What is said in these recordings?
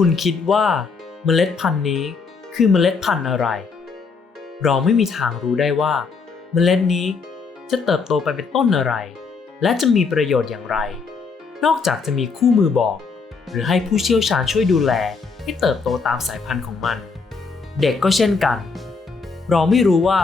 คุณคิดว่าเมล็ดพันธุ์นี้คือเมล็ดพันธุ์อะไร เราไม่มีทางรู้ได้ว่า เมล็ดนี้จะเติบโตไปเป็นต้นอะไร และจะมีประโยชน์อย่างไร นอกจากจะมีคู่มือบอก หรือให้ผู้เชี่ยวชาญช่วยดูแลให้เติบโตตามสายพันธุ์ของมัน เด็กก็เช่นกัน เราไม่รู้ว่า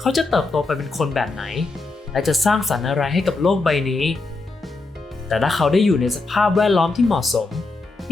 เขาจะเติบโตไปเป็นคนแบบไหน และจะสร้างสรรค์อะไรให้กับโลกใบนี้ แต่ถ้าเขาได้อยู่ในสภาพแวดล้อมที่เหมาะสม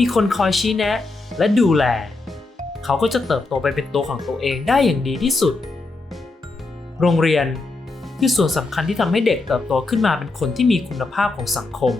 มีคนคอยชี้แนะ และดูแล เขาก็จะเติบโตไปเป็นตัวของตัวเองได้อย่างดีที่สุด โรงเรียนคือส่วนสำคัญที่ทำให้เด็กเติบโตขึ้นมาเป็นคนที่มีคุณภาพของสังคม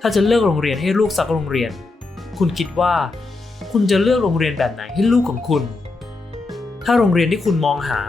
ถ้าจะเลือกโรงเรียนให้ลูกสักโรงเรียน คุณคิดว่า คุณจะเลือกโรงเรียนแบบไหนให้ลูกของคุณ ถ้าโรงเรียนที่คุณมองหา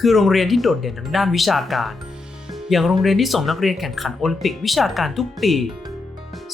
คือโรงเรียนที่โดดเด่นทางด้านวิชาการ อย่างโรงเรียนที่ส่งนักเรียนแข่งขันโอลิมปิกวิชาการทุกปี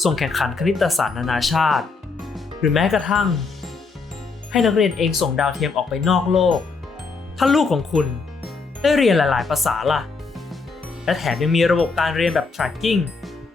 ส่งแข่งขันคณิตศาสตร์นานาชาติ หรือแม้กระทั่ง ให้นักเรียนเองส่งดาวเทียมออกไปนอกโลก ถ้าลูกของคุณได้เรียนหลาย ๆ ภาษาล่ะ และแถมยังมีระบบการเรียนแบบ tracking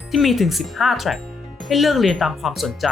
ที่มีถึง 15 track ให้เลือกเรียนตามความสนใจ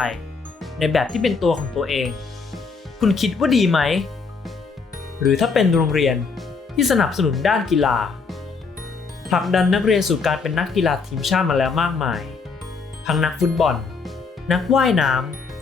ในแบบที่เป็นตัวของตัวเอง คุณคิดว่าดีไหม หรือถ้าเป็นโรงเรียนที่สนับสนุนด้านกีฬาผลักดันนักเรียนสู่การเป็นนักกีฬาทีมชาติมาแล้วมากมาย ทั้งนักฟุตบอล นักว่ายน้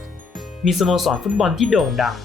ำ มีสโมสรฟุตบอลที่โด่งดัง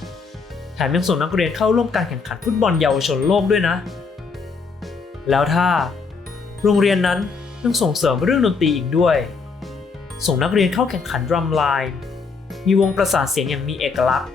แถมยังส่งนักเรียนเข้าร่วมการแข่งขันฟุตบอลเยาวชนโลกด้วยนะ แล้วถ้า โรงเรียนนั้นยังส่งเสริมเรื่องดนตรีอีกด้วย ส่งนักเรียนเข้าแข่งขันดรัมไลน์ มีวงประสานเสียงอย่างมีเอกลักษณ์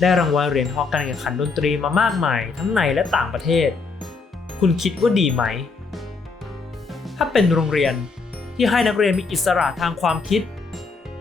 ได้รางวัลเหรียญทองการแข่งขันดนตรีมามากมายทั้งในและต่างประเทศ คุณคิดว่าดีไหม ถ้าเป็นโรงเรียน ที่ให้นักเรียนมีอิสระทางความคิด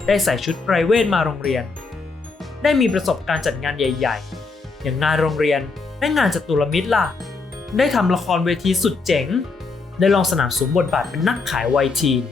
ได้ใส่ชุดไพรเวทมาโรงเรียน ได้มีประสบการณ์จัดงานใหญ่ ๆ อย่างงานโรงเรียนและงานจตุรมิตรล่ะ ได้ทำละครเวทีสุดเจ๋ง ได้ลองสนามสวมบทบาทเป็นนักขายวัยทีน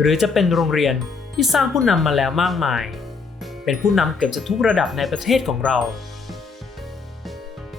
หรือจะเป็นโรงเรียนที่สร้างผู้นำมาแล้วมากมาย เป็นผู้นำเกือบจะทุกระดับในประเทศของเรา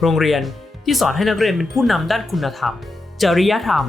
โรงเรียนที่สอนให้นักเรียนเป็นผู้นำด้านคุณธรรม จริยธรรม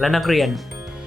และนักเรียน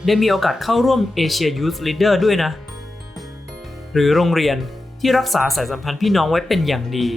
ได้มีโอกาสเข้าร่วม Asia Youth Leader ด้วยนะ หรือโรงเรียนที่รักษาสายสัมพันธ์พี่น้องไว้เป็นอย่างดี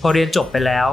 พอเรียนจบไปแล้ว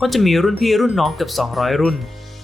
ก็จะมีรุ่นพี่รุ่นน้องเกือบ 200 รุ่น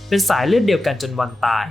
เป็นสายเลือดเดียวกันจนวันตาย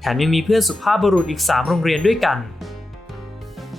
แถมยังมีเพื่อนสุภาพบุรุษอีก 3 โรงเรียนด้วยกัน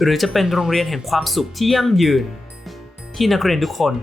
หรือจะเป็นโรงเรียนแห่งความสุขที่ยั่งยืน ที่นักเรียนทุกคน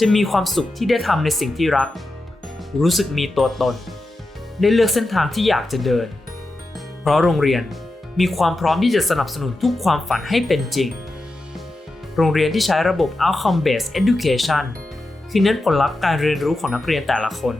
จะมีความสุขที่ได้ทำในสิ่งที่รัก รู้สึกมีตัวตน ได้เลือกเส้นทางที่อยากจะเดิน เพราะโรงเรียนมีความพร้อมที่จะสนับสนุนทุกความฝันให้เป็นจริง โรงเรียนที่ใช้ระบบ outcome based education คือเน้นผลลัพธ์การเรียนรู้ของนักเรียนแต่ละคน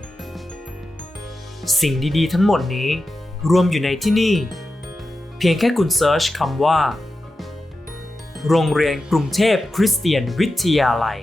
สิ่งดีๆ ทั้งหมดนี้รวมอยู่ในที่นี่ เพียงแค่คุณเซิร์ชคำว่า โรงเรียนกรุงเทพคริสเตียนวิทยาลัย